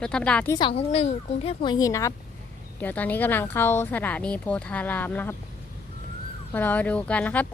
รถธรรมดาที่ 261 กรุงเทพหัวหินนะครับ เดี๋ยวตอนนี้กำลังเข้าสถานีโพธารามนะครับมารอดูกันนะครับ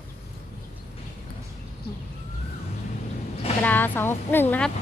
ธรรมดา261 นะครับ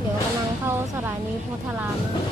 เดี๋ยวกำลังเข้าสถานีโพธารามนะครับ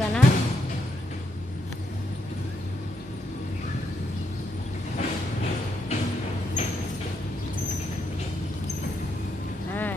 กันนะ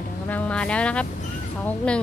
เดี๋ยวกำลังมาแล้วนะครับสองหกหนึ่ง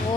โอ้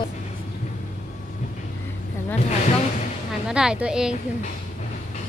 หันมาถ่ายต้องหันมาถ่ายตัวเองคือ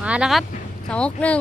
มาแล้วครับสองหกหนึ่ง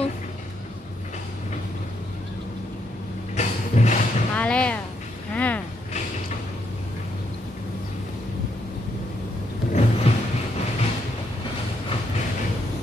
มาแล้วอ่า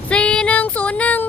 สี่หนึ่งศูนย์หนึ่ง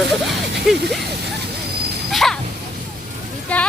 ดีจ้า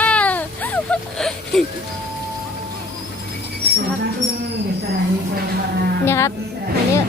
เนี่ยครับอันนี้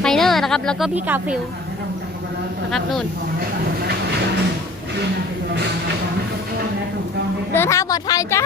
ไฟเนอร์นะครับ แล้วก็พี่กาฟิลนะครับนู่น เดินทางปลอดภัยจ้า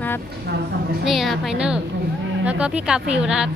นะครับ นี่ครับไฟเนอร์ แล้วก็พี่กาฟิลนะครับ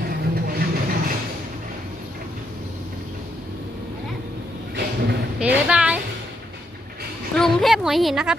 โอ เคบ๊ายบาย กรุงเทพหัวหินนะครับ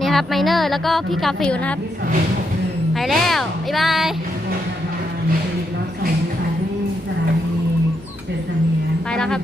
นี่ครับไมเนอร์แล้วก็พี่กาฟิลนะครับ ไปแล้ว บ๊ายบาย ไปแล้วครับ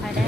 ไปได้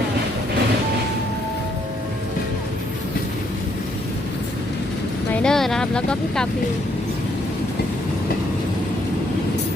ไมเนอร์นะครับ แล้วก็พี่กาฟิล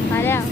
ไปแล้ว